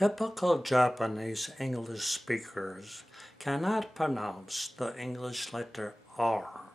Typical Japanese English speakers cannot pronounce the English letter R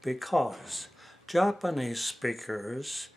because Japanese speakers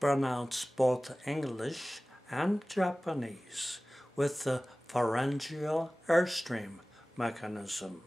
pronounce both English and Japanese with the pharyngeal airstream mechanism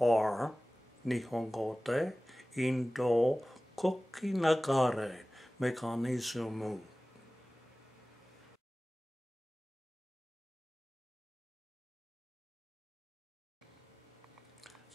or Nihongo de Indo Kokinagare mechanism.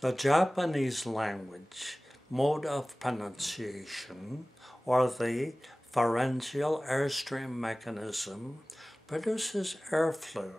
The Japanese language mode of pronunciation or the pharyngeal airstream mechanism produces airflow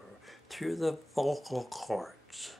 through the vocal cords.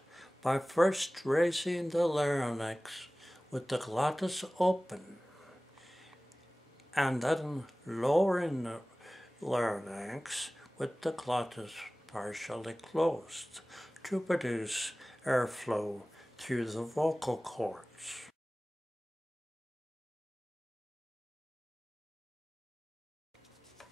By first raising the larynx with the glottis open and then lowering the larynx with the glottis partially closed to produce airflow through the vocal cords.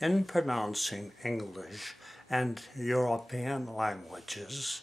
In pronouncing English and European languages,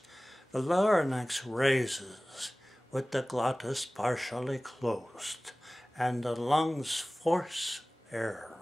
the larynx raises with the glottis partially closed, and the lungs force air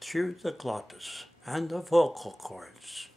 through the glottis and the vocal cords.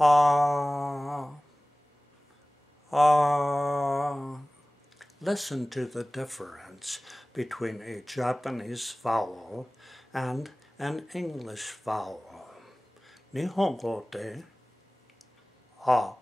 Ah, ah. Listen to the difference between a Japanese vowel and an English vowel. Nihongo de ah,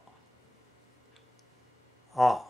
ah.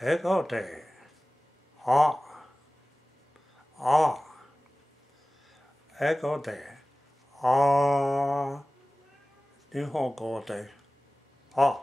Eigo de ah, ah. Eigo de ah. Nihongo de ah.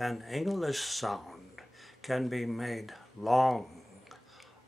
An English sound can be made long.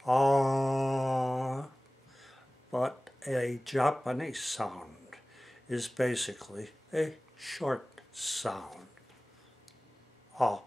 Ah. But a Japanese sound is basically a short sound. Ah.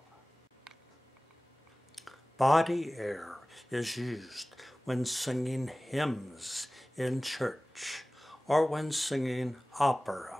Body air is used when singing hymns in church or when singing opera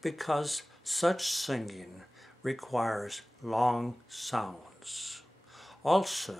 because such singing requires long sounds. Also,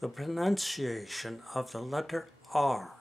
the pronunciation of the letter R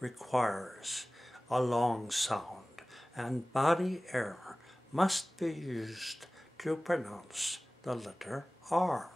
requires a long sound, and body air must be used to pronounce the letter R.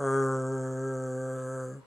Er,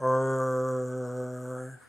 er.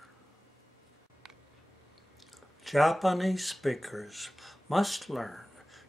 Japanese speakers must learn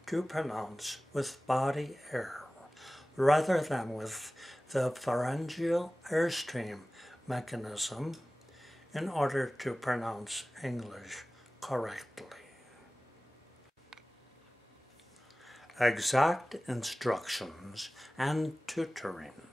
to pronounce with body air rather than with the pharyngeal airstream mechanism in order to pronounce English correctly. Exact instructions and tutoring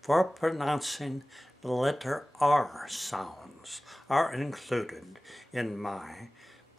for pronouncing the letter R sounds are included in my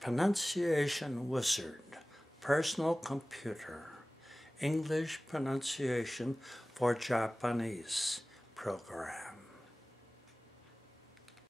Pronunciation Wizard personal computer English pronunciation for Japanese program.